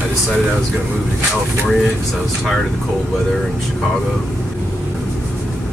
I decided I was going to move to California because I was tired of the cold weather in Chicago.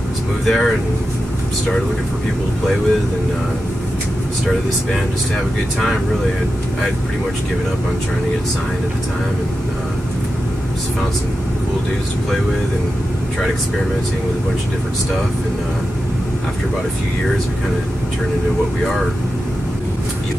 Just moved there and started looking for people to play with and uh, started this band just to have a good time. Really, I, I had pretty much given up on trying to get signed at the time and uh, just found some cool dudes to play with and tried experimenting with a bunch of different stuff. And uh, after about a few years, we kind of turned into what we are,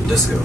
Disco.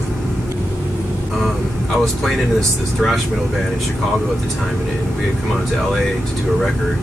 Um, I was playing in this, this thrash metal band in Chicago at the time, and, and we had come out to LA to do a record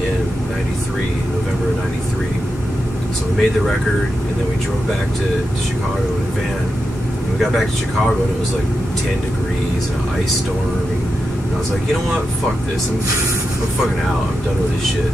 in '93, November of '93. So we made the record, and then we drove back to, to Chicago in a van. And we got back to Chicago, and it was like 10 degrees and an ice storm. And, I was like, you know what? Fuck this. I'm, I'm fucking out. I'm done with this shit.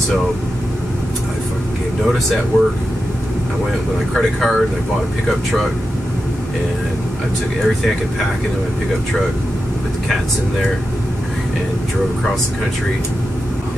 So I fucking gave notice at work. I went with my credit card and I bought a pickup truck and I took everything I could pack into my pickup truck, put the cats in there, and drove across the country.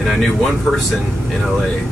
And I knew one person in LA,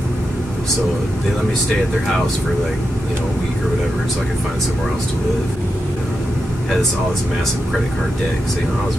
so they let me stay at their house for like you know a week or whatever, so I could find somewhere else to live. Um, had this all this massive credit card debt because you know I was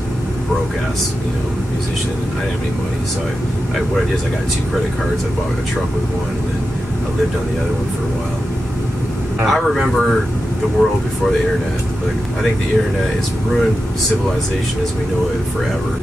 broke ass you know musician and I didn't have any money, so I, I what I did is I got two credit cards. I bought a truck with one, and then I lived on the other one for a while. I remember the world before the internet. Like I think the internet has ruined civilization as we know it forever.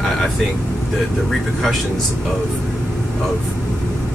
I, I think the the repercussions of of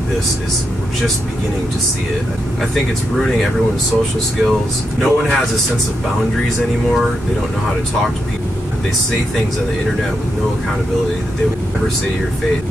this is we're just beginning to see it. I think it's ruining everyone's social skills. No one has a sense of boundaries anymore. They don't know how to talk to people. They say things on the internet with no accountability that they would never say to your face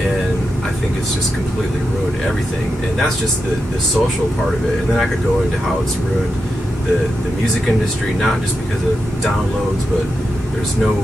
and I think it's just completely ruined everything. And that's just the, the social part of it. And then I could go into how it's ruined the, the music industry, not just because of downloads, but there's no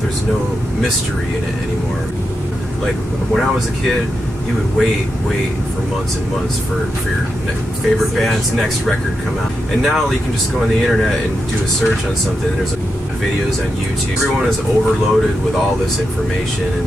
there's no mystery in it anymore. Like when I was a kid, you would wait, wait for months and months for, for your ne- favorite band's next record come out. And now you can just go on the internet and do a search on something. And there's videos on YouTube. Everyone is overloaded with all this information and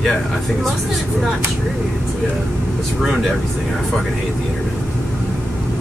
yeah, I think it's, Most of it's it's not true. Too. Yeah, it's ruined everything. I fucking hate the internet.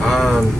Um,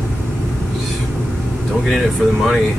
don't get in it for the money.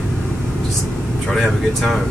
Just try to have a good time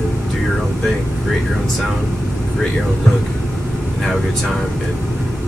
and do your own thing. Create your own sound, create your own look, and have a good time. And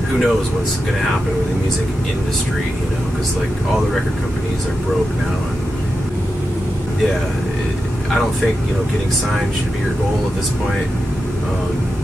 who knows what's going to happen with the music industry? You know, because like all the record companies are broke now, and yeah, it, I don't think you know getting signed should be your goal at this point.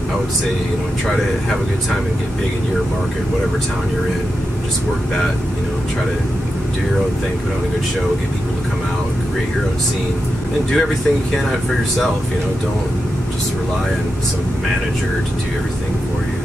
I would say, you know, try to have a good time and get big in your market, whatever town you're in. Just work that, you know, try to do your own thing, put on a good show, get people to come out, create your own scene, and do everything you can for yourself. You know, don't just rely on some manager to do everything for you.